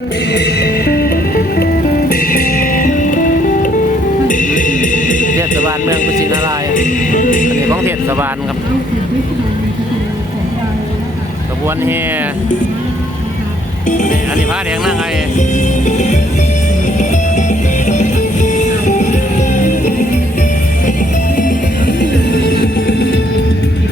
เทศบาลเมืองกุชินารายอันนี้ของเทศบาลครับกระบวนแห่นี่อันนี้พระแดงนั่งไง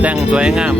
แต่งสวยงาม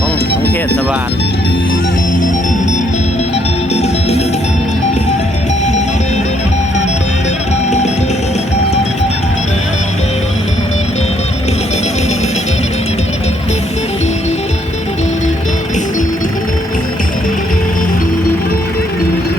ของของเทศบาล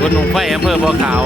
บนหนุ่งไฟอำเภอบัวขาว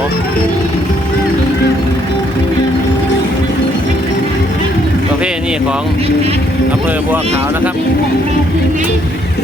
นี้ของอำเภอบัวขาวนะครับแม่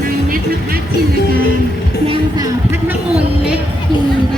นายนัทพัฒน์จินตการนางสาวพัฒนมนต์เล็กดีนะ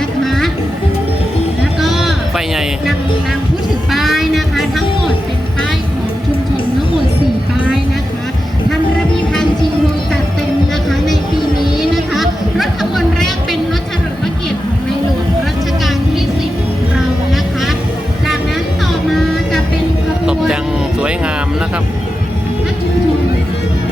วยงามนะครับ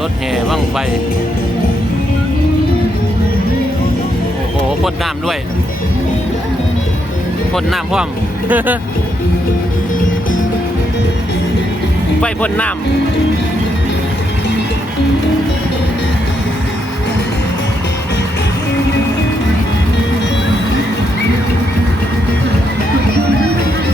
รถแห่บ้างไฟโอ้โหพ่นน้ำด้วยพ่นน้ำพร้อมไฟพ่นน้ำ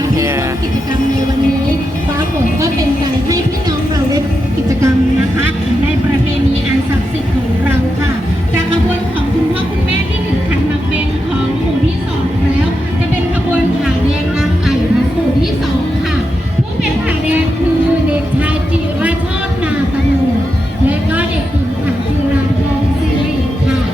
อนแอร์กิจกรรมในวันนี้ฟ้าฝนก็เป็นการให้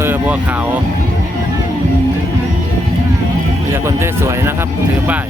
ภอบัวขาวมีแต่คนสวยนะครับ ถือป้าย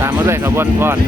ตามมาด้วยขบวนพอด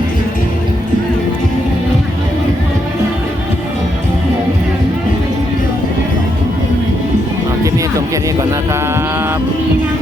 เอาคลิปนี้จบแค่นี้ก่อนนะครับ